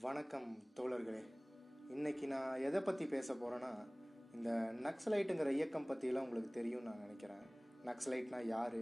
வணக்கம் தோழர்களே. இன்னைக்கு நான் எதை பற்றி பேச போகிறேன்னா இந்த நக்ஸலைட்டுங்கிற இயக்கம் பற்றியெல்லாம் உங்களுக்கு தெரியும்னு நான் நினைக்கிறேன். நக்ஸலைட்னா யார்?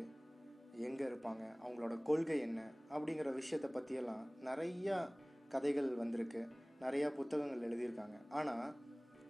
எங்கே இருப்பாங்க? அவங்களோட கொள்கை என்ன? அப்படிங்கிற விஷயத்தை பற்றியெல்லாம் நிறையா கதைகள் வந்திருக்கு. நிறையா புத்தகங்கள் எழுதியிருக்காங்க. ஆனால்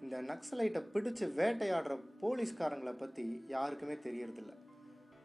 இந்த நக்ஸலைட்டை பிடிச்சு வேட்டையாடுற போலீஸ்காரங்களை பற்றி யாருக்குமே தெரியறதில்ல.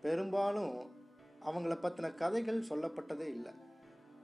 பெரும்பாலும் அவங்கள பற்றின கதைகள் சொல்லப்பட்டதே இல்லை.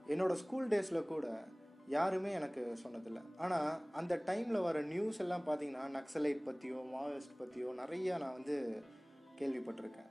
என்னோடய ஸ்கூல் டேஸில் கூட யாருமே எனக்கு சொன்னதில்லை. ஆனால் அந்த டைமில் வர நியூஸ் எல்லாம் பார்த்தீங்கன்னா நக்சலைட் பற்றியோ மாவோயிஸ்ட் பற்றியோ நிறையா நான் வந்து கேள்விப்பட்டிருக்கேன்.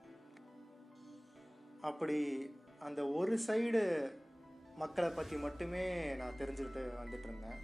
அப்படி அந்த ஒரு சைடு மக்களை பற்றி மட்டுமே நான் தெரிஞ்சுக்கிட்டு வந்துட்டு இருந்தேன்.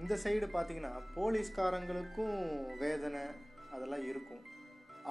இந்த சைடு பார்த்தீங்கன்னா போலீஸ்காரங்களுக்கும் வேதனை அதெல்லாம் இருக்கும்.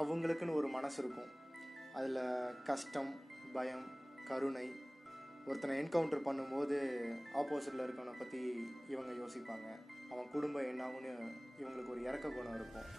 அவங்களுக்குன்னு ஒரு மனசு இருக்கும். அதில் கஷ்டம் பயம் கருணை ஒருத்தனை என்கவுண்டர் பண்ணும்போது ஆப்போசிட்டில் இருக்கவனை பற்றி இவங்க யோசிப்பாங்க. அவன் குடும்பம் என்னாகும்னு இவங்களுக்கு ஒரு இறக்க குணம் இருக்கும்.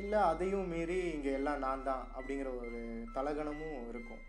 இல்லை அதையும் மீறி இங்கே எல்லாம் நான் தான் அப்படிங்கிற ஒரு தலகணமும் இருக்கும்.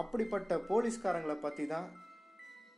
அப்படிப்பட்ட போலீஸ்காரங்களை பற்றி தான்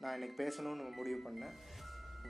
நான் இன்றைக்கி பேசணும்னு முடிவு பண்ணேன்.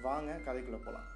வாங்க கதைக்குள்ளே போகலாம்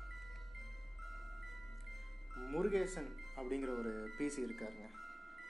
முருகேசன் அப்படிங்கிற ஒரு பிசி இருக்காருங்க.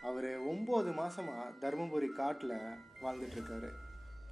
அவர் ஒம்பது மாதமாக தருமபுரி காட்டில் வாழ்ந்துட்டுருக்காரு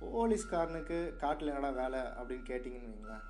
போலீஸ்காரனுக்கு காட்டில் என்னடா வேலை அப்படின்னு கேட்டிங்கன்னு வைங்களேன்.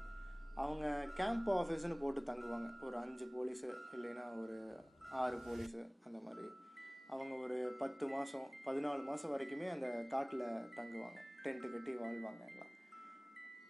அவங்க கேம்ப் ஆஃபீஸ்னு போட்டு தங்குவாங்க. ஒரு அஞ்சு போலீஸு இல்லைன்னா ஒரு ஆறு போலீஸு அந்த மாதிரி. அவங்க ஒரு பத்து மாதம் பதினாலு மாதம் வரைக்குமே அந்த காட்டில் தங்குவாங்க. டென்ட்டு கட்டி வாழ்வாங்க எல்லாம்.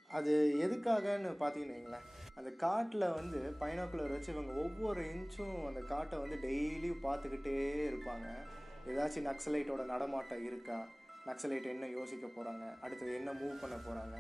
அது எதுக்காகன்னு பார்த்தீங்கன்னு வைங்களேன். அந்த காட்டில் வந்து பைனாக்குலர் வச்சு இவங்க ஒவ்வொரு இன்ச்சும் அந்த காட்டை வந்து டெய்லியும் பார்த்துக்கிட்டே இருப்பாங்க. ஏதாச்சும் நக்சலைட்டோட நடமாட்டம் இருக்கா? நக்சலைட் என்ன யோசிக்க போகிறாங்க அடுத்தது என்ன மூவ் பண்ண போகிறாங்க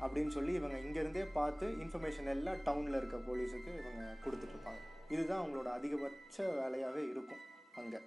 அப்படின்னு சொல்லி இவங்க இங்கேருந்தே பார்த்து இன்ஃபர்மேஷன் எல்லாம் டவுனில் இருக்க போலீஸுக்கு இவங்க கொடுத்துட்ருப்பாங்க இதுதான் அவங்களோட அதிகபட்ச வேலையாகவே இருக்கும் அங்கே.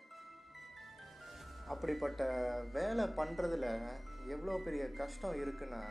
அப்படிப்பட்ட வேலை பண்ணுறதுல எவ்வளோ பெரிய கஷ்டம் இருக்குன்னா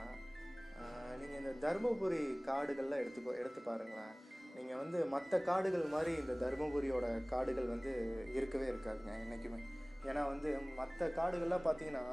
நீங்கள் இந்த தருமபுரி காடுகள்லாம் எடுத்துக்கோ எடுத்து பாருங்களேன். நீங்கள் வந்து மற்ற காடுகள் மாதிரி இந்த தருமபுரியோட காடுகள் வந்து இருக்கவே இருக்காதுங்க என்றைக்குமே ஏன்னா வந்து மற்ற காடுகள்லாம் பார்த்தீங்கன்னா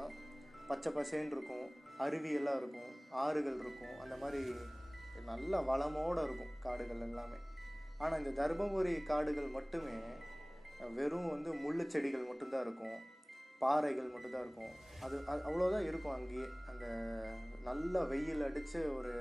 பச்சை பசேன்னு இருக்கும் அருவியெல்லாம் இருக்கும் ஆறுகள் இருக்கும் அந்த மாதிரி நல்ல வளமோடு இருக்கும் காடுகள் எல்லாமே. ஆனால் இந்த தருமபுரி காடுகள் மட்டுமே வெறும் வந்து முள்ளு செடிகள் மட்டும்தான் இருக்கும் பாறைகள் மட்டும்தான் இருக்கும். அது அவ்வளோதான் இருக்கும் அங்கேயே. அந்த நல்ல வெயில் அடித்து ஒரு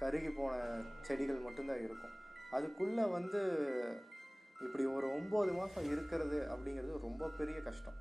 கருகி போன செடிகள் மட்டும்தான் இருக்கும். அதுக்குள்ளே வந்து இப்படி ஒரு ஒம்பது மாதம் இருக்கிறது அப்படிங்கிறது ரொம்ப பெரிய கஷ்டம்.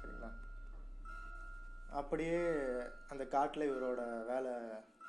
சரிங்களா? அப்படியே அந்த காட்டில் இவரோட வேலை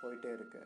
போயிட்டே இருக்கு.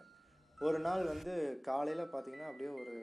ஒரு நாள் வந்து காலையில் பார்த்தீங்கன்னா அப்படியே ஒரு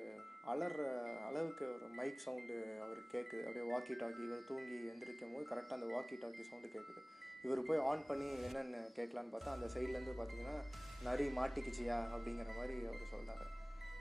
அலற அளவுக்கு ஒரு மைக் சவுண்டு அவர் கேட்குது அப்படியே வாக்கி டாக்கி இவர் தூங்கி எந்திரிக்கும் போது கரெக்டாக அந்த வாக்கி டாக்கி சவுண்டு கேட்குது இவர் போய் ஆன் பண்ணி என்னென்னு கேட்கலான்னு பார்த்தா அந்த சைட்லேருந்து பார்த்தீங்கன்னா நரி மாட்டிக்கிச்சியா அப்படிங்கிற மாதிரி அவர் சொல்கிறாரு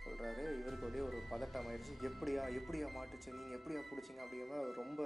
சொல்கிறாரு இவருக்கு அப்படியே ஒரு பதட்டம் ஆயிடுச்சு எப்படியா எப்படியா மாட்டுச்சு நீங்கள் எப்படியா பிடிச்சிங்க அப்படிங்கிற மாதிரி அவர் ரொம்ப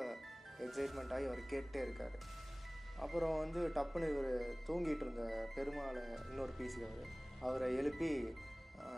எக்ஸைட்மெண்ட் ஆகி அவர் கேட்டே இருக்கார். அப்புறம் வந்து டப்புன்னு இவர் தூங்கிட்டு இருந்த பெருமாளை இன்னொரு பிசி அவர் அவரை எழுப்பி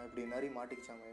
இப்படி நரி மாட்டிக்கிச்சாங்க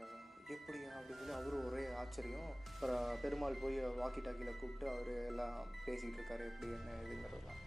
எப்படியா? அப்படின்னு சொல்லி அவரும் ஒரே ஆச்சரியம். அப்புறம் பெருமாள் போய் வாக்கி டாக்கியில் கூப்பிட்டு அவர் எல்லாம் பேசிகிட்டு இருக்காரு எப்படி என்ன இதுங்கிறதெல்லாம்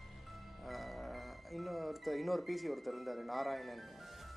இன்னொருத்தர் இன்னொரு பிசி ஒருத்தர் இருந்தார் நாராயணன்.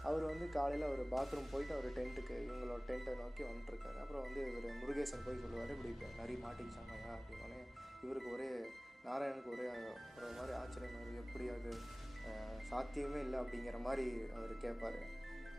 அவர் வந்து காலையில் அவர் பாத்ரூம் போயிட்டு அவர் டென்ட்டுக்கு இவங்களோட டென்ட்டை நோக்கி வந்துட்டுருக்காரு அப்புறம் வந்து இவர் முருகேசன் போய் சொல்லுவார் இப்படி நிறைய மாட்டிக்கிச்சாங்கயா அப்படின்னோடனே இவருக்கு ஒரே நாராயணனுக்கு ஒரே ஒரு மாதிரி ஆச்சரியம் அவர் எப்படி அது சாத்தியமே இல்லை அப்படிங்கிற மாதிரி அவர் கேட்பார்.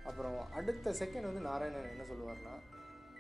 அப்புறம் அடுத்த செகண்ட் வந்து நாராயணன் என்ன சொல்லுவார்னா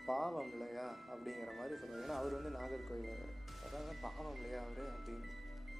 பாவம் இல்லையா? அப்படிங்கிற மாதிரி சொல்லுவார். ஏன்னா அவர் வந்து நாகர்கோவில் அதாவது பாவம் இல்லையா அவர் அப்படின்னு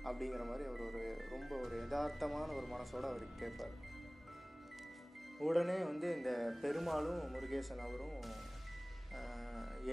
அப்படிங்கிற மாதிரி அவர் ஒரு ரொம்ப ஒரு யதார்த்தமான ஒரு மனசோடு அவர் கேட்பார். உடனே வந்து இந்த பெருமாளும் முருகேசன் அவரும்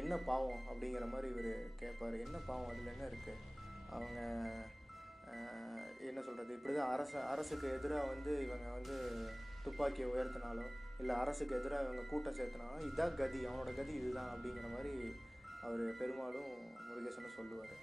என்ன பாவம்? அப்படிங்கிற மாதிரி இவர் கேட்பார். என்ன பாவம்? அதில் என்ன இருக்குது அவங்க என்ன சொல்கிறது இப்படி தான் அரசு அரசுக்கு எதிராக வந்து இவங்க வந்து துப்பாக்கியை உயர்த்தினாலோ இல்லை அரசுக்கு எதிராக இவங்க கூட்டம் சேர்த்தினாலும் இதான் கதி அவனோட கதி இதுதான் அப்படிங்கிற மாதிரி அவர் பெருமாளும் முருகேசனும் சொல்லுவார்.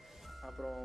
அப்புறம்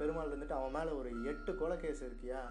பெருமாள் இருந்துட்டு அவன் மேலே ஒரு எட்டு கொலை கேஸ் இருக்கியா?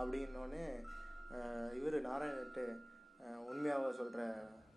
அப்படின்னோடனே இவர் நாராயணட்டு உண்மையாக சொல்கிற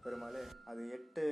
பெருமாள் அது எட்டு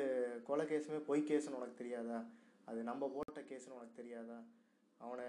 கொலை கேஸுமே பொய் கேஸுன்னு உனக்கு தெரியாதா? அது நம்ம போட்ட கேஸுன்னு உனக்கு தெரியாதா? அவனை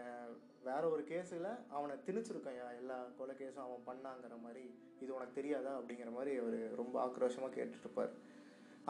வேற ஒரு கேஸில் அவனை திணிச்சிருக்கான். எல்லா கொலை கேஸும் அவன் பண்ணாங்கிற மாதிரி இது உனக்கு தெரியாதா அப்படிங்கிற மாதிரி அவர் ரொம்ப ஆக்ரோஷமாக கேட்டுட்ருப்பார்.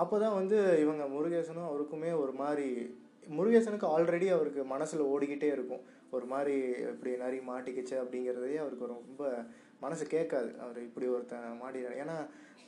அப்போ தான் வந்து இவங்க முருகேசனும் அவருக்குமே ஒரு மாதிரி முருகேசனுக்கு ஆல்ரெடி அவருக்கு மனசில் ஓடிக்கிட்டே இருக்கும். ஒரு மாதிரி இப்படி நரி மாட்டிக்கிச்சு அப்படிங்கிறதே அவருக்கு ரொம்ப மனசு கேட்காது. அவர் இப்படி ஒருத்தன் மாடி ஏன்னா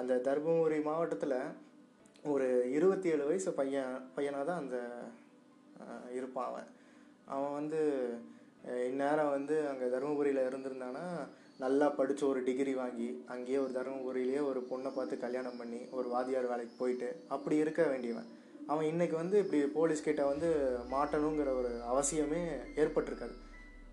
அந்த தருமபுரி மாவட்டத்தில் ஒரு இருபத்தி ஏழு வயசு பையன் பையனாக தான் அந்த இருப்பான் அவன். அவன் வந்து இந்நேரம் வந்து அங்கே தருமபுரியில் இருந்திருந்தான்னா நல்லா படித்து ஒரு டிகிரி வாங்கி அங்கேயே ஒரு தருமபுரியிலேயே ஒரு பொண்ணை பார்த்து கல்யாணம் பண்ணி ஒரு வாதியார் வேலைக்கு போயிட்டு அப்படி இருக்க வேண்டியவன். அவன் இன்னைக்கு வந்து இப்படி போலீஸ் கிட்ட வந்து மாட்டணுங்கிற ஒரு அவசியமே ஏற்பட்டிருக்காது.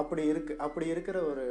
அப்படி இருக்கு அப்படி இருக்கிற ஒரு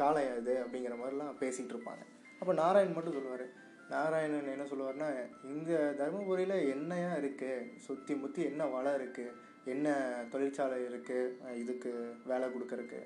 காலம் இது அப்படிங்கிற மாதிரிலாம் பேசிகிட்டு இருப்பாங்க. அப்போ நாராயண் மட்டும் சொல்லுவார். நாராயணன் என்ன சொல்லுவார்னா இந்த தருமபுரியில் என்னையா இருக்குது சுற்றி முற்றி என்ன வளம் இருக்குது என்ன தொழிற்சாலை இருக்குது இதுக்கு வேலை கொடுக்கறக்கு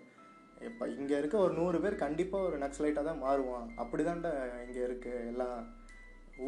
இப்போ இங்கே இருக்க ஒரு நூறு பேர் கண்டிப்பாக ஒரு நக்ஸலைட்டாக தான் மாறுவான். அப்படி தான்டா இங்கே இருக்குது எல்லாம்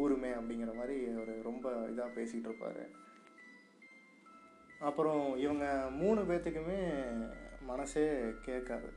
ஊருமே அப்படிங்கிற மாதிரி ஒரு ரொம்ப இதாக பேசிகிட்டு இருப்பார். அப்புறம் இவங்க மூணு பேர்த்துக்குமே மனசே கேட்காது.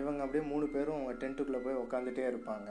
இவங்க அப்படியே மூணு பேரும் டென்ட்டுக்குள்ளே போய் உக்காந்துட்டே இருப்பாங்க.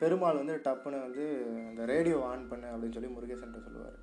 பெருமாள் வந்து டப்புன்னு வந்து இந்த ரேடியோ ஆன் பண்ணு அப்படின்னு சொல்லி முருகேசன்ட்ட சொல்லுவார்.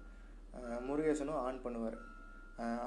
முருகேசனும் ஆன் பண்ணுவார்.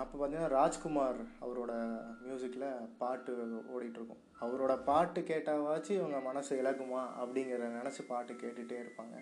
அப்போ பார்த்தீங்கன்னா ராஜ்குமார் அவரோட மியூசிக்கில் பாட்டு ஓடிட்டுருக்கும். அவரோட பாட்டு கேட்டாவாச்சு இவங்க மனசு இழகுமா அப்படிங்கிற நினச்சி பாட்டு கேட்டுகிட்டே இருப்பாங்க.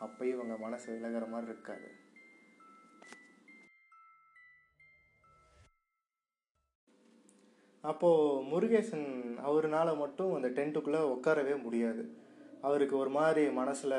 அப்போயும் இவங்க மனசு இழகிற மாதிரி இருக்காது. அப்போது முருகேசன் அவர்னால மட்டும் அந்த டென்ட்டுக்குள்ளே உட்காரவே முடியாது. அவருக்கு ஒரு மாதிரி மனசில்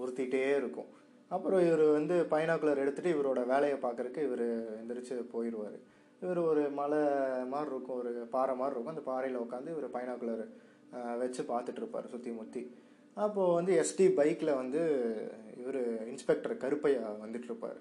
உறுத்திட்டே இருக்கும். அப்புறம் இவர் வந்து பைனாக்குலர் எடுத்துகிட்டு இவரோட வேலையை பார்க்குறக்கு இவர் எந்திரிச்சு போயிடுவார். இவர் ஒரு மலை மாதிரி இருக்கும் ஒரு பாறை மாதிரி இருக்கும். அந்த பாறையில் உட்காந்து இவர் பைனாக்குலர் வச்சு பார்த்துட்ருப்பார் சுற்றி முற்றி அப்போது வந்து எஸ்டி பைக்கில் வந்து இவர் இன்ஸ்பெக்டர் கருப்பையா வந்துட்டுருப்பார்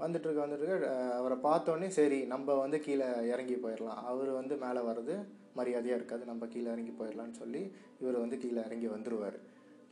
வந்துட்டுருக்க வந்துட்டுருக்க அவரை பார்த்தோன்னே சரி நம்ம வந்து கீழே இறங்கி போயிடலாம். அவர் வந்து மேலே வர்றது மரியாதையாக இருக்காது. நம்ம கீழே இறங்கி போயிடலான்னு சொல்லி இவர் வந்து கீழே இறங்கி வந்துடுவார்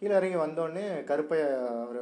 கீழே இறங்கி வந்தோடனே கருப்பைய அவர்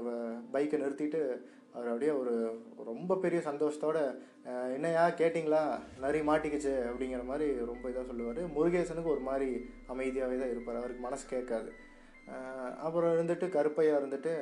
பைக்கை நிறுத்திட்டு அவர் அப்படியே ஒரு ரொம்ப பெரிய சந்தோஷத்தோட என்னையா கேட்டிங்களா? நரி மாட்டிக்கிச்சு அப்படிங்கிற மாதிரி ரொம்ப இதாக சொல்லுவார். முருகேசனுக்கு ஒரு மாதிரி அமைதியாகவே தான் இருப்பார். அவருக்கு மனசு கேட்காது. அப்புறம் இருந்துட்டு கருப்பையா இருந்துட்டு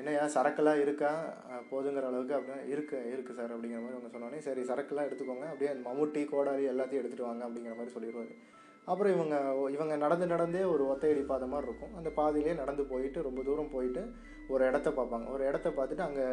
என்னையா சரக்கெல்லாம் இருக்கா? போதுங்கிற அளவுக்கு அப்படின்னா இருக்கு இருக்குது சார் அப்படிங்கிற மாதிரி அவங்க சொன்னோன்னே சரி சரக்கெல்லாம் எடுத்துக்கோங்க. அப்படியே மம்முட்டி கோடாரி எல்லாத்தையும் எடுத்துகிட்டு வாங்க அப்படிங்கிற மாதிரி சொல்லிடுவார். அப்புறம் இவங்க இவங்க நடந்து நடந்தே ஒரு ஒத்தையடி பாதை மாதிரி இருக்கும். அந்த பாதையிலே நடந்து போயிட்டு ரொம்ப தூரம் போயிட்டு ஒரு இடத்த பார்ப்பாங்க. ஒரு இடத்த பார்த்துட்டு அங்கே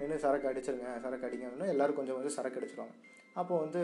நின்று சரக்கு அடிச்சிருங்க சரக்கு அடிங்கன்னா எல்லோரும் கொஞ்சம் கொஞ்சம் சரக்கு அடிச்சிருவாங்க. அப்போ வந்து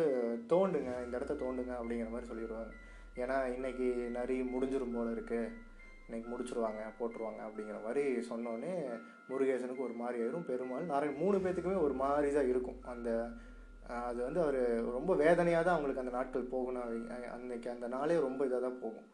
தோண்டுங்க இந்த இடத்த தோண்டுங்க அப்படிங்கிற மாதிரி சொல்லிடுவாங்க. ஏன்னா இன்னைக்கு நரி முடிஞ்சிரும் போல் இருக்குது இன்றைக்கி முடிச்சிருவாங்க போட்டுருவாங்க அப்படிங்கிற மாதிரி சொன்னோடனே முருகேசனுக்கு ஒரு மாதிரி ஆயிரும். பெருமாள் நிறைய மூணு பேர்த்துக்குமே ஒரு மாதிரி தான் இருக்கும். அந்த அது வந்து அவர் ரொம்ப வேதனையாக தான் அவங்களுக்கு அந்த நாட்கள் போகணும் அன்னைக்கு அந்த நாளே ரொம்ப இதாக தான் போகும்.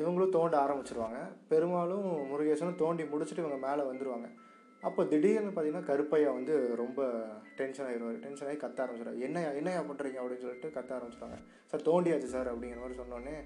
இவங்களும் தோண்ட ஆரம்பிச்சிருவாங்க. பெருமாளும் முருகேசனும் தோண்டி முடிச்சுட்டு இவங்க மேலே வந்துடுவாங்க அப்போ திடீர்னு பார்த்தீங்கன்னா கருப்பையா வந்து ரொம்ப டென்ஷன் ஆகிடுவார் டென்ஷன் ஆகி கத்த ஆரம்பிச்சிடுவார் என்னையா என்னையா பண்ணுறீங்க அப்படின்னு சொல்லிட்டு கத்த ஆரம்பிச்சிடுவாங்க சார் தோண்டியாச்சு சார் அப்படிங்கிற மாதிரி சொன்னோன்னே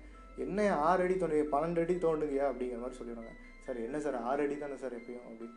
என்ன ஆறு அடி தோண்டி பன்னெண்டு அடி தோண்டுங்கயா அப்படிங்கிற மாதிரி சொல்லிடுவாங்க. சார் என்ன சார்? ஆறு அடி தானே சார் எப்பயும்? அப்படி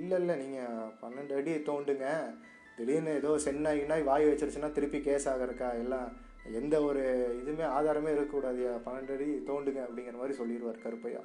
இல்லை இல்லை நீங்கள் பன்னெண்டு அடி தோண்டுங்க. திடீர்னு ஏதோ சென்னாயினாய் வாய் வச்சிருச்சுன்னா திருப்பி கேஸ் ஆகிறக்கா? எல்லாம் எந்த ஒரு இதுவுமே ஆதாரமே இருக்கக்கூடாதுயா? பன்னெண்டு அடி தோண்டுங்க அப்படிங்கிற மாதிரி சொல்லிடுவார் கருப்பையா.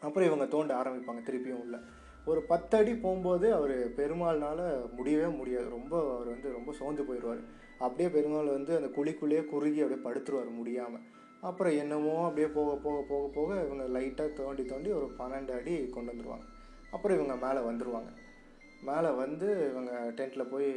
அப்புறம் இவங்க தோண்ட ஆரம்பிப்பாங்க திருப்பியும் உள்ள. ஒரு பத்து அடி போகும்போது அவர் பெருமாள்னால முடியவே முடியாது. ரொம்ப அவர் வந்து ரொம்ப சோர்ந்து போயிடுவார். அப்படியே பெருமாள் வந்து அந்த குழிக்குள்ளேயே குறுகி அப்படியே படுத்துருவார் முடியாமல் அப்புறம் என்னமோ அப்படியே போக போக போக போக இவங்க லைட்டாக தோண்டி தோண்டி ஒரு பன்னெண்டு அடி கொண்டு வந்துடுவாங்க அப்புறம் இவங்க மேலே வந்துடுவாங்க மேலே வந்து இவங்க டென்ட்டில் போய்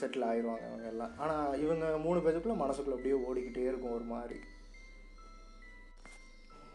செட்டில் ஆயிடுவாங்க அவங்க எல்லாம். ஆனால் இவங்க மூணு பேருக்குள்ளே மனசுக்குள்ள அப்படியே ஓடிக்கிட்டே இருக்கும் ஒரு மாதிரி.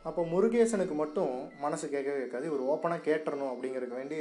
அப்போ முருகேசனுக்கு மட்டும் மனசு கேட்கவே கேட்காது இவர் ஓப்பனாக கேட்டுறணும் அப்படிங்கிறதுக்கு வேண்டி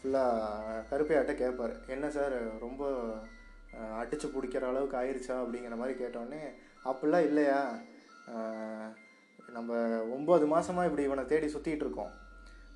ஃபுல்லாக கருப்பையாட்ட கேட்பார். என்ன சார் ரொம்ப அடித்து அடிச்சு பிடிக்கிற அளவுக்கு ஆயிடுச்சா அப்படிங்கிற மாதிரி கேட்டோடனே அப்படிலாம் இல்லையா? நம்ம ஒம்பது மாதமாக இப்படி இவனை தேடி சுற்றிட்டு இருக்கோம்.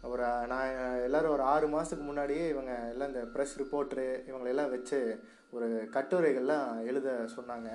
ஒரு நான் எல்லாரும் ஒரு ஆறு மாதத்துக்கு முன்னாடியே இவங்க எல்லாம் இந்த ப்ரெஸ் ரிப்போர்ட்ரு இவங்களெல்லாம் வச்சு ஒரு கட்டுரைகள்லாம் எழுத சொன்னாங்க.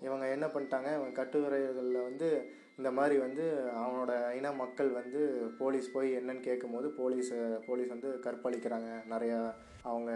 இவங்க என்ன பண்ணிட்டாங்க? இவங்க கட்டுரைகளில் வந்து இந்த மாதிரி வந்து அவனோட இன மக்கள் வந்து போலீஸ் போய் என்னன்னு கேட்கும்போது போலீஸ் போலீஸ் வந்து கற்பழிக்கிறாங்க. நிறையா அவங்க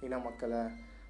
இன மக்களை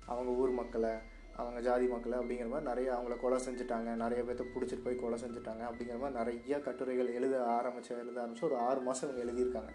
அவங்க ஊர் மக்களை. அவங்க ஜாதி மக்களை அப்படிங்கிற மாதிரி நிறைய அவங்கள கொலை செஞ்சுட்டாங்க. நிறைய பேர்த்த பிடிச்சிட்டு போய் கொலை செஞ்சுட்டாங்க அப்படிங்கிற மாதிரி நிறைய கட்டுரைகள் எழுத ஆரம்பிச்சு எழுத ஆரம்பித்து ஒரு ஆறு மாதம் இவங்க எழுதியிருக்காங்க.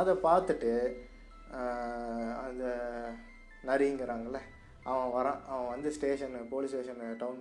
அதை பார்த்துட்டு அந்த நரிங்கிறாங்கல்ல அவன் வரான். அவன் வந்து station police station town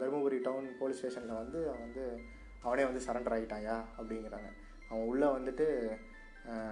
Dharmapuri town police ஸ்டேஷனில் வந்து அவன் வந்து அவனே வந்து சரண்டர் ஆகிட்டாயா அப்படிங்கிறாங்க. அவன் உள்ளே வந்துட்டு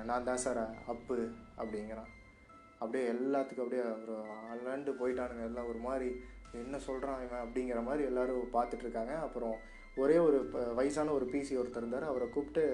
நான் தான் சார் அப்பு அப்படிங்கிறான். அப்படியே எல்லாத்துக்கும் அப்படியே ஒரு அலண்டு போயிட்டானுங்க. எல்லாம் ஒரு மாதிரி என்ன சொல்கிறான் இவன்? அப்படிங்கிற மாதிரி எல்லோரும் பார்த்துட்ருக்காங்க. அப்புறம் ஒரே ஒரு வயசான ஒரு பிசி ஒருத்தர் இருந்தார். அவரை கூப்பிட்டு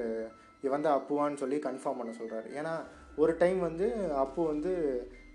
இவன் தான் அப்புவான்னு சொல்லி கன்ஃபார்ம் பண்ண சொல்கிறாரு ஏன்னா ஒரு டைம் வந்து அப்பு வந்து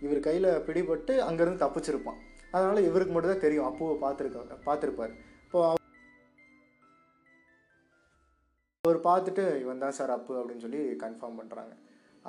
இவர் கையில் பிடிபட்டு அங்கேருந்து தப்பிச்சிருப்பான். அதனால் இவருக்கு மட்டும் தான் தெரியும் அப்புவை பார்த்துருக்க பார்த்துருப்பார். இப்போது அவர் பார்த்துட்டு இவன் தான் சார் அப்பு அப்படின்னு சொல்லி கன்ஃபார்ம் பண்ணுறாங்க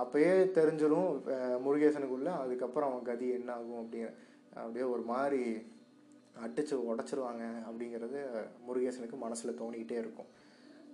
அப்போயே தெரிஞ்சிடும் முருகேசனுக்குள்ளே முருகேசனுக்குள்ள அதுக்கப்புறம் அவன் கதி என்ன ஆகும் அப்படிங்கிற அப்படியே ஒரு மாதிரி அடிச்சு உடச்சிருவாங்க அப்படிங்கிறது முருகேசனுக்கு மனசில் தோணிக்கிட்டே இருக்கும்.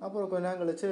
அப்புறம் கொஞ்ச நேரம் கழிச்சு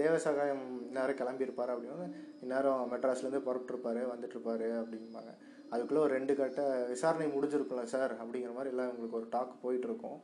தேவசகாயம் இந்நேரம் கிளம்பியிருப்பார் அப்படின்னு இந்நேரம் மெட்ராஸ்லேருந்து புறப்பட்டுருப்பாரு வந்துட்டுருப்பாரு அப்படிம்பாங்க. அதுக்குள்ளே ஒரு ரெண்டு கட்ட விசாரணை முடிஞ்சிருக்கும்ல சார் அப்படிங்கிற மாதிரி எல்லாம் உங்களுக்கு ஒரு டாக் போயிட்டுருக்கும்.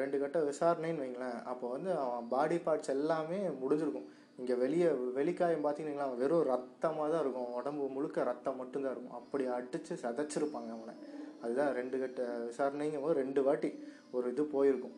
ரெண்டு கட்ட விசாரணைன்னு வைங்களேன் அப்போ வந்து அவன் பாடி பார்ட்ஸ் எல்லாமே முடிஞ்சிருக்கும். இங்கே வெளியே வெளிக்காயம் பார்த்தீங்கன்னா வெறும் ரத்தமாக தான் இருக்கும் உடம்பு முழுக்க ரத்தம் மட்டும்தான் இருக்கும். அப்படி அடித்து சதைச்சிருப்பாங்க அவனை. அதுதான் ரெண்டு கட்ட விசாரணைங்கும் போது ரெண்டு வாட்டி ஒரு இது போயிருக்கும்.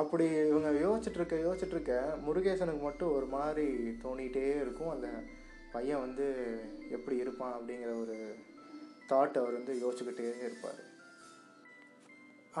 அப்படி இவங்க யோசிச்சுட்ருக்க இருக்க முருகேசனுக்கு மட்டும் ஒரு மாதிரி தோணிகிட்டே இருக்கும். அந்த பையன் வந்து எப்படி இருப்பான் அப்படிங்கிற ஒரு தாட் அவர் வந்து யோசிச்சுக்கிட்டே இருப்பார்.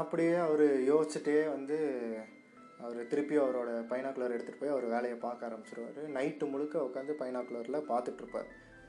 அப்படியே அவர் யோசிச்சுட்டே வந்து அவர் திருப்பி அவரோட பைனாக்குலர் எடுத்துகிட்டு போய் அவர் வேலையை பார்க்க ஆரம்பிச்சிருவார். நைட்டு முழுக்க உட்காந்து பைனாக்குலரில் பார்த்துட்ருப்பார்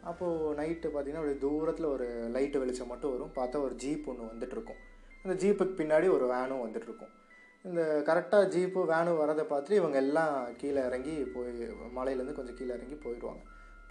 அப்போது நைட்டு பார்த்தீங்கன்னா அப்படியே தூரத்தில் ஒரு லைட்டு வெளிச்சம் மட்டும் வரும். பார்த்தா ஒரு ஜீப் ஒன்று வந்துட்டுருக்கும் அந்த ஜீப்புக்கு பின்னாடி ஒரு வேனும் வந்துட்டுருக்கும் இந்த கரெக்டாக ஜீப்பு வேனும் வரதை பார்த்துட்டு இவங்க எல்லாம் கீழே இறங்கி போய் மலையிலேருந்து கொஞ்சம் கீழே இறங்கி போயிடுவாங்க.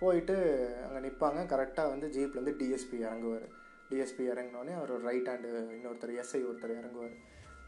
போயிட்டு அங்கே நிற்பாங்க கரெக்டாக வந்து ஜீப்லேருந்து டிஎஸ்பி இறங்குவார். டிஎஸ்பி இறங்கினோடனே அவர் ரைட் ஹேண்டு இன்னொருத்தர் எஸ்ஐ ஒருத்தர் இறங்குவார்.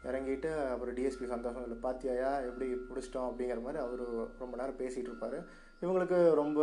இறங்கிட்டு அப்புறம் டிஎஸ்பி சந்தோஷம் இல்லை. பாத்தியாயா எப்படி பிடிச்சிட்டோம் அப்படிங்கிற மாதிரி அவர் ரொம்ப நேரம் பேசிகிட்டு இருப்பார். இவங்களுக்கு ரொம்ப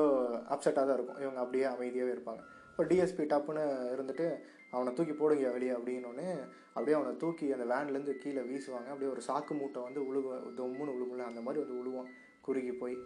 அப்செட்டாக தான் இருக்கும். இவங்க அப்படியே அமைதியாகவே இருப்பாங்க. இப்போ டிஎஸ்பி டப்புன்னு இருந்துட்டு அவனை தூக்கி போடுங்க வெளியே அப்படின்னோடனே அப்படியே அவனை தூக்கி அந்த வேன்லேருந்து கீழே வீசுவாங்க. அப்படியே ஒரு சாக்கு மூட்டை வந்து உழுவ தொம்முன்னு உழுவுல அந்த மாதிரி வந்து உழுவான் குறுகி போய்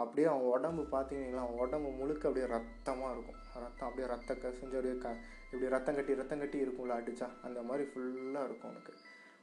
அப்படியே அவன் உடம்பு பார்த்தீங்கன்னா அவன் உடம்பு முழுக்க அப்படியே ரத்தமாக இருக்கும். ரத்தம் அப்படியே ரத்த கசிஞ்சு அப்படியே க இப்படி ரத்தம் கட்டி ரத்தம் கட்டி இருக்கும்ல அடிச்சா. அந்த மாதிரி ஃபுல்லாக இருக்கும் அவனுக்கு.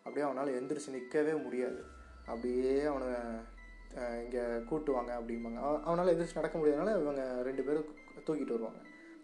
அப்படியே அவனால் எந்திரிச்சு நிற்கவே முடியாது. அப்படியே அவனை இங்கே கூட்டுவாங்க அப்படிம்பாங்க. அவனால் எந்திரிச்சு நடக்க முடியாதனால இவங்க ரெண்டு பேரும் தூக்கிட்டு வருவாங்க.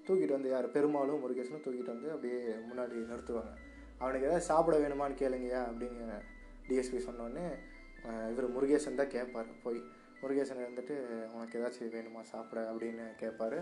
தூக்கிட்டு வந்து யார்? பெருமாளும் முருகேசனும் தூக்கிட்டு வந்து அப்படியே முன்னாடி நிறுத்துவாங்க. அவனுக்கு ஏதாவது சாப்பிட வேணுமான்னு கேளுங்கய்யா அப்படின்னு டிஎஸ்பி சொன்னோடனே இவர் முருகேசன் தான் கேட்பார் போய் முருகேசன் இருந்துட்டு உனக்கு ஏதாச்சும் வேணுமா சாப்பிட? அப்படின்னு கேட்பாரு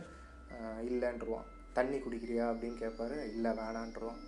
இல்லைன்றவான் தண்ணி குடிக்கிறியா? அப்படின்னு கேட்பாரு இல்லை வேணான்றோம்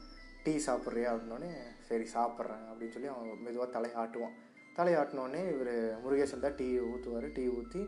டீ சாப்பிட்றியா அப்படின்னோடனே சரி சாப்பிட்றேன் அப்படின்னு சொல்லி அவன் மெதுவாக தலையாட்டுவான் தலையாட்டினோடனே இவர் முருகேசன் தான் டீ ஊற்றுவார் டீ ஊற்றி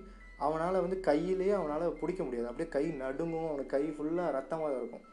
அவனால் வந்து கையிலேயே அவனால் பிடிக்க முடியாது. அப்படியே கை நடுங்கும் அவனுக்கு கை ஃபுல்லாக ரத்தமாக இருக்கும்.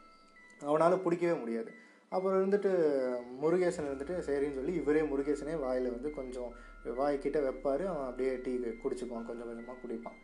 அவனால் பிடிக்கவே முடியாது. அப்புறம் இருந்துட்டு முருகேசன் இருந்துட்டு சரின்னு சொல்லி இவரே முருகேசனே வாயில் வந்து கொஞ்சம் வாய்க்கிட்ட வைப்பார். அவன் அப்படியே டீ குடிச்சுக்குவான். கொஞ்சம் கொஞ்சமாக குடிப்பான்.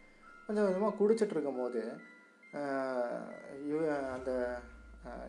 கொஞ்சம் கொஞ்சமாக குடிச்சிட்டு இருக்கும்போது இவ அந்த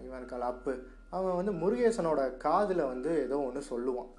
இவன் இருக்கால அப்பு. அவன் வந்து முருகேசனோட காதில் வந்து ஏதோ ஒன்று சொல்லுவான்.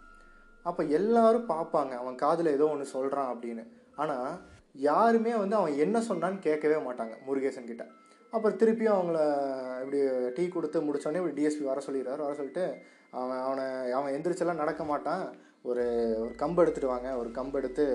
அப்போ எல்லாரும் பார்ப்பாங்க அவன் காதில் ஏதோ ஒன்று சொல்கிறான் அப்படின்னு. ஆனால் யாருமே வந்து அவன் என்ன சொன்னான்னு கேட்கவே மாட்டாங்க முருகேசன் கிட்ட. அப்புறம் திருப்பியும் அவங்கள இப்படி டீ கொடுத்து முடிச்சோடனே இப்படி டிஎஸ்பி வர சொல்லிடுறாரு. வர சொல்லிட்டு அவன் அவனை அவன் எந்திரிச்செல்லாம் நடக்க மாட்டான். ஒரு ஒரு கம்பு எடுத்துட்டு வாங்க ஒரு கம்பு எடுத்து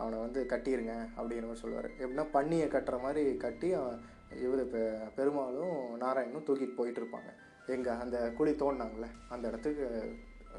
அவனை வந்து கட்டிடுங்க அப்படிங்கிற மாதிரி சொல்லுவார். எப்படின்னா பன்னியை கட்டுற மாதிரி கட்டி அவன் இவர் பெ பெருமாளும் நாராயணும் தூக்கிட்டு போயிட்டுருப்பாங்க எங்கள் எங்கே அந்த குழி தோண்டினாங்களே அந்த இடத்துக்கு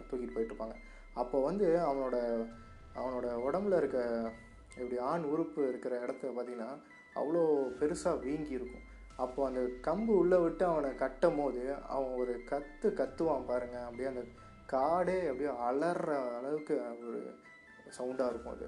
தூக்கிட்டு போயிட்டுருப்பாங்க அப்போ வந்து அவனோட அவனோட உடம்புல இருக்க இப்படி ஆண் உறுப்பு இருக்கிற இடத்த பார்த்திங்கன்னா அவ்வளோ பெருசாக வீங்கி இருக்கும். அப்போ அந்த கம்பு உள்ளே விட்டு அவனை கட்டும் போது அவன் ஒரு கத்து கத்துவான் பாருங்க. அப்படியே அந்த காடே அப்படியே அலற அளவுக்கு ஒரு சவுண்டாக இருக்கும் அது.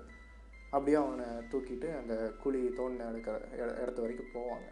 அப்படியே அவனை தூக்கிட்டு அந்த குழி தோண்டின எடுக்கிற இடத்த இடத்து வரைக்கும் போவாங்க.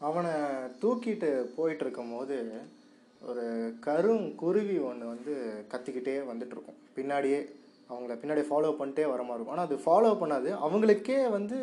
அவனை தூக்கிட்டு போயிட்டு இருக்கும்போது ஒரு கரும் குருவி ஒன்று வந்து கத்திக்கிட்டே வந்துட்டு இருக்கும் பின்னாடியே அவங்கள பின்னாடி ஃபாலோ பண்ணிட்டே வர மாதிரி இருக்கும். ஆனால் அது ஃபாலோ பண்ணாது. அவங்களுக்கே வந்து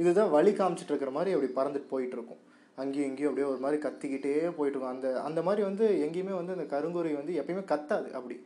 இதுதான் வழி காமிச்சிட்டு இருக்கிற மாதிரி அப்படி பறந்துட்டு போயிட்டு இருக்கும் அங்கேயும் இங்கேயும் அப்படியே ஒரு மாதிரி கத்திக்கிட்டே போயிட்டு இருக்கும் அந்த அந்த மாதிரி வந்து எங்கேயுமே வந்து அந்த கருங்குருவி வந்து எப்பயுமே கத்தாது அப்படி.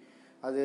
அது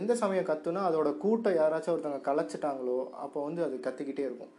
எந்த சமயம் கத்துனா அதோட கூட்டம் யாராச்சும் ஒருத்தவங்க கலைச்சிட்டாங்களோ அப்போ வந்து அது கத்திக்கிட்டே இருக்கும்.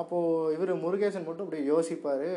அப்போது இவர் முருகேசன் மட்டும் அப்படியே யோசிப்பார்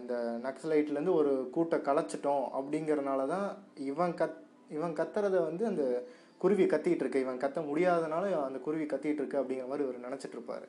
இந்த நக்சலைட்லேருந்து ஒரு கூட்டை கலைச்சிட்டோம் அப்படிங்கிறனால தான் இவன் கத் இவன் கத்துறத வந்து அந்த குருவி கத்திக்கிட்டு இருக்கு. இவன் கத்த முடியாதனால அந்த குருவி கத்திக்கிட்டு இருக்கு அப்படிங்கிற மாதிரி இவர் நினச்சிட்டு இருப்பார்.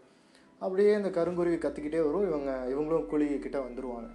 அப்படியே இந்த கருங்குருவி கத்திக்கிட்டே வரும். இவங்க இவங்களும் குழி வந்துடுவாங்க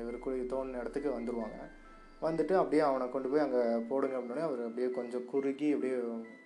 இவர் குழி தோணுன இடத்துக்கு வந்துடுவாங்க வந்துட்டு அப்படியே அவனை கொண்டு போய் அங்கே போடுங்க அப்படின்னே அவர் அப்படியே கொஞ்சம் குறுகி அப்படியே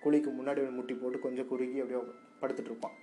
குழிக்கு முன்னாடி முட்டி போட்டு கொஞ்சம் குறுகி அப்படியே படுத்துட்டு இருப்பான்.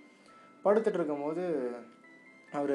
படுத்துட்டு இருக்கும்போது அவர்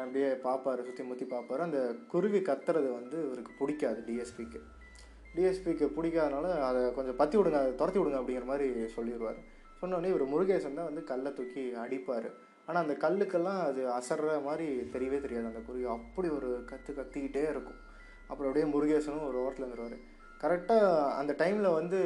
அப்படியே பார்ப்பாரு சுற்றி முற்றி பார்ப்பாரு அந்த குருவி கத்துறது வந்து இவருக்கு பிடிக்காது டிஎஸ்பிக்கு டிஎஸ்பிக்கு பிடிக்காதனால அதை கொஞ்சம் பற்றி விடுங்க அதை துரத்தி விடுங்க அப்படிங்கிற மாதிரி சொல்லிடுவார் சொன்னோடனே இவர் முருகேசன் தான் வந்து கல்லை தூக்கி அடிப்பார். ஆனால் அந்த கல்லுக்கெல்லாம் அது அசர்ற மாதிரி தெரியவே தெரியாது அந்த குருவி. அப்படி ஒரு கற்று கத்திக்கிட்டே இருக்கும். அப்புறம் அப்படியே முருகேசனும் ஒரு ஓரத்தில் இருந்துருவார். கரெக்டாக அந்த டைமில் வந்து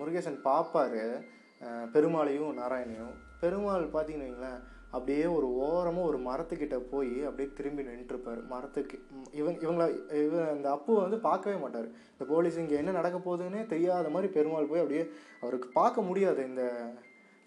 முருகேசன் பார்ப்பாரு பெருமாளையும் நாராயணையும். பெருமாள் பார்த்தீங்கன்னு வைங்களேன் அப்படியே ஒரு ஓரமாக ஒரு மரத்துக்கிட்ட போய் அப்படியே திரும்பி நின்றுருப்பார் மரத்துக்கு இவன் இவங்க இவங்கள இவன் அந்த அப்புவை வந்து பார்க்கவே மாட்டார். இந்த போலீஸ் இங்கே என்ன நடக்க போகுதுன்னே தெரியாத மாதிரி பெருமாள் போய் அப்படியே அவருக்கு பார்க்க முடியாது இந்த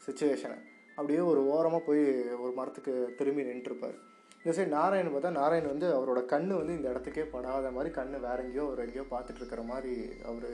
சுச்சுவேஷனை அப்படியே ஒரு ஓரமாக போய் ஒரு மரத்துக்கு திரும்பி நின்றுருப்பார் இந்த சைடு நாராயண் பார்த்தா நாராயண் வந்து அவரோட கண்ணு வந்து இந்த இடத்துக்கே படாத மாதிரி கண் வேற எங்கேயோ ஒரு எங்கேயோ பார்த்துட்டு இருக்கிற மாதிரி அவர்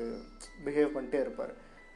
பிஹேவ் பண்ணிட்டே இருப்பார்.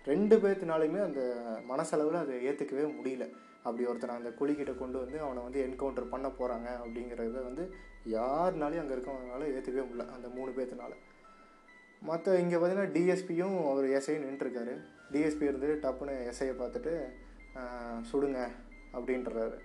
ரெண்டு பேர்த்தினாலையுமே அந்த மனசளவில் அதை ஏற்றுக்கவே முடியல. அப்படி ஒருத்தனை அந்த குழிக்கிட்ட கொண்டு வந்து அவனை வந்து என்கவுண்டர் பண்ண போகிறாங்க அப்படிங்கிறத வந்து யாருனாலையும் அங்கே இருக்கவங்களால ஏற்றுக்கவே முடியல அந்த மூணு பேர்த்தினால மற்ற இங்கே பார்த்தீங்கன்னா டிஎஸ்பியும் அவர் எஸ்ஐயும் நின்றுருக்காரு. டிஎஸ்பி இருந்து டப்புன்னு எஸ்ஐயை பார்த்துட்டு சுடுங்க அப்படின்றாரு.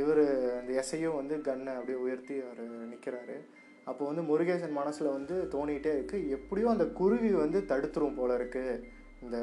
இவர் அந்த எஸ்ஐயும் வந்து கன்னை அப்படியே உயர்த்தி அவர் நிற்கிறாரு அப்போ வந்து முருகேசன் மனசில் வந்து தோணிகிட்டே இருக்குது எப்படியும் அந்த குருவி வந்து தடுத்துரும் போல இருக்குது இந்த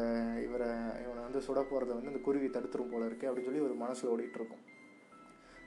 இவரை இவனை வந்து சுட போகிறத வந்து இந்த குருவி தடுத்துரும் போல இருக்குது அப்படின்னு சொல்லி ஒரு மனசில் ஓடிட்டு இருக்கும்.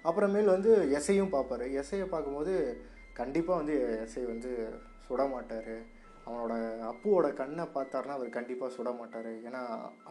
அப்புறமேல் வந்து எஸ்ஐயும் பார்ப்பாரு. எஸ்ஐயை பார்க்கும்போது கண்டிப்பாக வந்து எஸ்ஐ வந்து சுட மாட்டார். அவனோட அப்புவோட கண்ணை பார்த்தாருன்னா அவர் கண்டிப்பாக சுட மாட்டார். ஏன்னா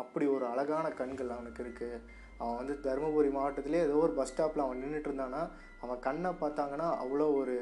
அப்படி ஒரு அழகான கண்கள் அவனுக்கு இருக்குது அவன் வந்து தருமபுரி மாவட்டத்திலே ஏதோ ஒரு பஸ் ஸ்டாப்பில் அவன் நின்றுட்டு இருந்தானா அவன் கண்ணை பார்த்தாங்கன்னா அவ்வளோ ஒரு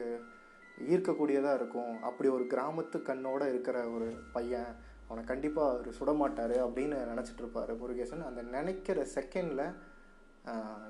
ஈர்க்கக்கூடியதாக இருக்கும். அப்படி ஒரு கிராமத்து கண்ணோடு இருக்கிற ஒரு பையன் அவனை கண்டிப்பாக அவர் சுடமாட்டார் அப்படின்னு நினச்சிட்டு இருப்பார் முருகேசன். அந்த நினைக்கிற செகண்டில்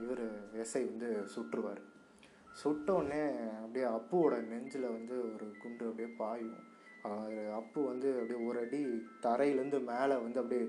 இவர் எஸ்ஐ வந்து சுட்டுருவார் சுட்டோடனே அப்படியே அப்புவோட நெஞ்சில் வந்து ஒரு குண்டு அப்படியே பாயும். அப்பு வந்து அப்படியே ஒரு அடி தரையிலேருந்து மேலே வந்து அப்படியே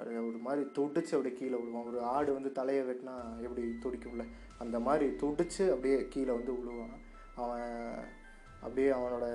ஒரு ஒரு மாதிரி துடிச்சு அப்படியே கீழே விழுவான். ஒரு ஆடு வந்து தலையை வெட்டினா எப்படி துடிக்கும்ல? அந்த மாதிரி துடிச்சு அப்படியே கீழே வந்து விழுவான். அவன் அப்படியே அவனோட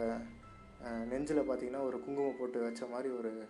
நெஞ்சில் பார்த்தீங்கன்னா ஒரு குங்குமம் போட்டு வச்ச மாதிரி ஒரு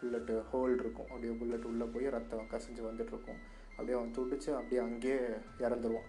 புல்லட்டு ஹோல் இருக்கும். அப்படியே புல்லட் உள்ளே போய் ரத்தம் கசிஞ்சு வந்துட்டுருக்கும். அப்படியே அவன் துடிச்சு அப்படியே அங்கேயே இறந்துருவான்.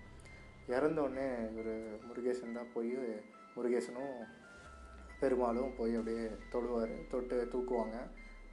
இறந்தோடனே ஒரு முருகேசன் தான் போய் முருகேசனும் பெருமாளும் போய் அப்படியே தொடுவார். தொட்டு தூக்குவாங்க.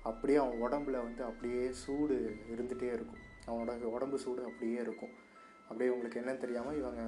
அப்படியே அவன் உடம்புல வந்து அப்படியே சூடு இருந்துகிட்டே இருக்கும். அவனோட உடம்பு சூடு அப்படியே இருக்கும். அப்படியே உங்களுக்கு என்னன்னு தெரியாமல் இவங்க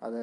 அதை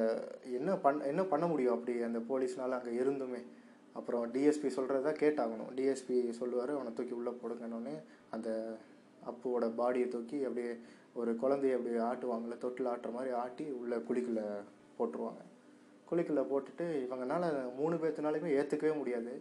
என்ன பண் என்ன பண்ண முடியும் அப்படி அந்த போலீஸ்னால அங்கே இருந்துமே? அப்புறம் டிஎஸ்பி சொல்கிறத கேட்டாகணும். டிஎஸ்பி சொல்லுவார் அவனை தூக்கி உள்ளே போடுங்கன்னொடனே அந்த அப்புவோட பாடியை தூக்கி அப்படியே ஒரு குழந்தைய அப்படியே ஆட்டுவாங்கள்ல தொட்டில் ஆட்டுற மாதிரி ஆட்டி உள்ளே குழிக்குள்ளே போட்டுருவாங்க. குழிக்குள்ளே போட்டுட்டு இவங்கனால மூணு பேர்த்தினாலுமே ஏற்றுக்கவே முடியாது.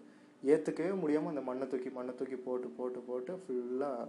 ஏற்றுக்கவே முடியாமல் அந்த மண்ணை தூக்கி மண்ணை தூக்கி போட்டு போட்டு போட்டு ஃபுல்லாக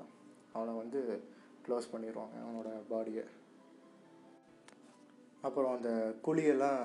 அவனை வந்து க்ளோஸ் பண்ணிடுவாங்க அவனோட பாடியை அப்புறம் அந்த குழியெல்லாம்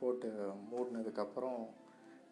போட்டு மூடினதுக்கப்புறம்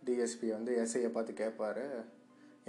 டிஎஸ்பி வந்து எஸ்ஐயை பார்த்து கேட்பார்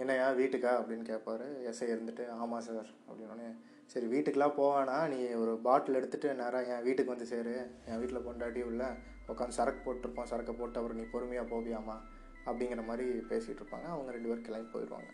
என்னையா வீட்டுக்கா? அப்படின்னு கேட்பாரு எஸ்ஐ இருந்துட்டு ஆமாம் சார் அப்படின்னோடனே சரி வீட்டுக்கெலாம் போவானா நீ ஒரு பாட்டில் எடுத்துகிட்டு நேராக என் வீட்டுக்கு வந்து சேரு. என் வீட்டில் பொண்டாட்டி உள்ள உட்காந்து சரக்கு போட்டிருப்போம். சரக்கை போட்டு அப்புறம் நீ பொறுமையாக போவியாமா அப்படிங்கிற மாதிரி பேசிகிட்டு இருப்பாங்க அவங்க ரெண்டு பேர் கிளம்பி போயிடுவாங்க.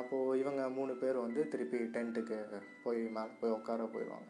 அப்போது இவங்க மூணு பேர் வந்து திருப்பி டென்ட்டுக்கு போய் மேலே போய் உட்கார போயிடுவாங்க.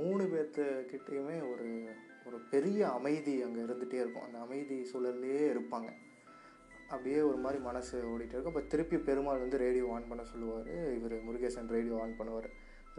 மூணு பேர்த்துக்கிட்டேயுமே ஒரு ஒரு பெரிய அமைதி அங்கே இருந்துகிட்டே இருக்கும். அந்த அமைதி சூழல்லையே இருப்பாங்க. அப்படியே ஒரு மாதிரி மனசு ஓடிட்டு இருக்கும். அப்போ திருப்பி பெருமாள் வந்து ரேடியோ ஆன் பண்ண சொல்லுவார். இவர் முருகேசன் ரேடியோ ஆன் பண்ணுவார்.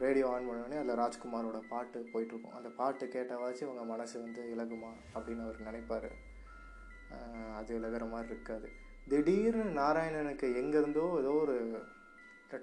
ரேடியோ ஆன் பண்ணோடனே அதில் ராஜ்குமாரோட பாட்டு போயிட்டுருக்கும். அந்த பாட்டு கேட்டவாச்சும் இவங்க மனசு வந்து இலகுமா அப்படின்னு அவர் நினைப்பார். அது இலகிற மாதிரி இருக்காது. திடீர்னு நாராயணனுக்கு எங்கேருந்தோ ஏதோ ஒரு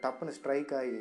டப்புன்னு ஸ்ட்ரைக் ஆகி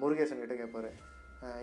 முருகேசன் கிட்டே கேட்பார்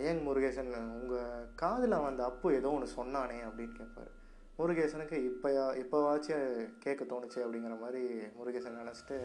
ஏன் முருகேசன் உங்கள் காதில் அவன் அந்த அப்பு ஏதோ ஒன்று சொன்னானே அப்படின்னு கேட்பாரு முருகேசனுக்கு இப்போயா இப்போவாச்சும் கேட்க தோணுச்சு அப்படிங்கிற மாதிரி முருகேசன் நினச்சிட்டு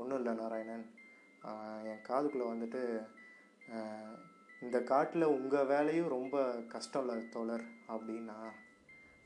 ஒன்றும் இல்லை நாராயணன். என் காதுக்குள்ளே வந்துட்டு இந்த காட்டில் உங்கள் வேலையும் ரொம்ப கஷ்டம் இல்லை தோழர் அப்படின்னா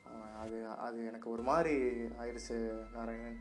அவன் அது அது எனக்கு ஒரு மாதிரி ஆயிடுச்சு நாராயணன்.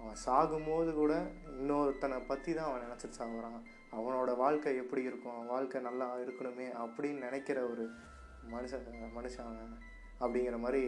அவன் சாகும்போது கூட இன்னொருத்தனை பற்றி தான் அவன் நினச்சிட்டு சாகுறான். அவனோட வாழ்க்கை எப்படி இருக்கும்? அவன் வாழ்க்கை நல்லா இருக்கணுமே அப்படின்னு நினைக்கிற ஒரு மனுஷன் மனுஷன் அப்படிங்கிற மாதிரி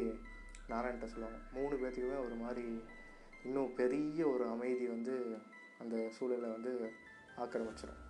நாராயண்கிட்ட சொல்லுவாங்க. மூணு பேர்த்துக்குமே ஒரு மாதிரி இன்னும் பெரிய ஒரு அமைதி வந்து அந்த சூழலை வந்து ஆக்கிரமிச்சிடும்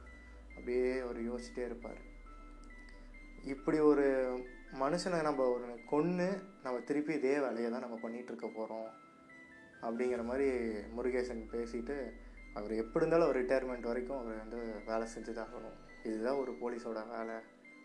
அப்படியே அவர் யோசிச்சிட்டே இருப்பார். இப்படி ஒரு மனுஷனை நம்ம ஒரு கொன்று நம்ம திருப்பி இதே வேலையை தான் நம்ம பண்ணிகிட்ருக்க போகிறோம் அப்படிங்கிற மாதிரி முருகேசன் பேசிட்டு அவர் எப்படி இருந்தாலும் அவர் ரிட்டையர்மெண்ட் வரைக்கும் அவர் வந்து வேலை செஞ்சு தான் ஆகணும். இதுதான் ஒரு போலீஸோட வேலை.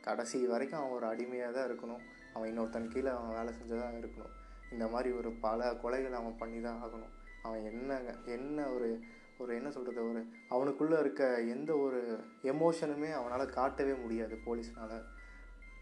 கடைசி வரைக்கும் அவன் ஒரு அடிமையாக தான் இருக்கணும். அவன் இன்னொருத்தன் கீழே அவன் வேலை செஞ்சு தான் இருக்கணும். இந்த மாதிரி ஒரு பல கொலைகள் அவன் பண்ணி தான் ஆகணும். அவன் என்ன என்ன ஒரு ஒரு என்ன சொல்கிறது ஒரு அவனுக்குள்ளே இருக்க எந்த ஒரு எமோஷனுமே அவனால் காட்டவே முடியாது போலீஸ்னால்.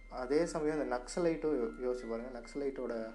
அதே சமயம் அந்த நக்சலைட்டும் யோ- யோசிச்சு பாருங்கள் நக்சலைட்டோட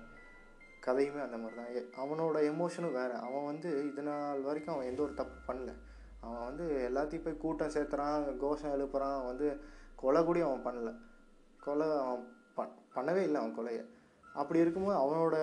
கதையுமே அந்த மாதிரி தான். அவனோட எமோஷனும் வேறு. அவன் வந்து இது நாள் வரைக்கும் அவன் எந்த ஒரு தப்பு பண்ணல. அவன் வந்து எல்லாத்தையும் போய் கூட்டம் சேர்த்துறான் கோஷம் எழுப்புறான். வந்து கொலை கூட அவன் பண்ணல. கொலை அவன் ப பண்ணவே இல்லை அவன் கொலையை. அப்படி இருக்கும்போது அவனோட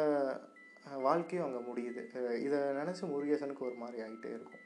வாழ்க்கையும் அங்கே முடியுது. இதை நினச்சி முருகேசனுக்கு ஒரு மாதிரி ஆகிட்டே இருக்கும்.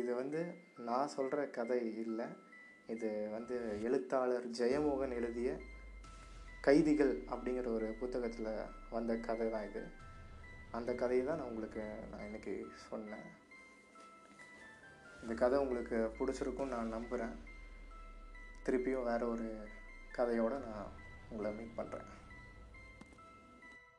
இது வந்து நான் சொல்கிற கதை இல்லை. இது வந்து எழுத்தாளர் ஜெயமோகன் எழுதிய கைதிகள் அப்படிங்கிற ஒரு புத்தகத்தில் வந்த கதை தான் இது. அந்த கதையை தான் நான் உங்களுக்கு நான் இன்னைக்கு சொன்னேன். இந்த கதை உங்களுக்கு பிடிச்சிருக்கும்னு நான் நம்புகிறேன் திருப்பியும் வேறு ஒரு கதையோடு நான் உங்களை மீட் பண்ணுறேன்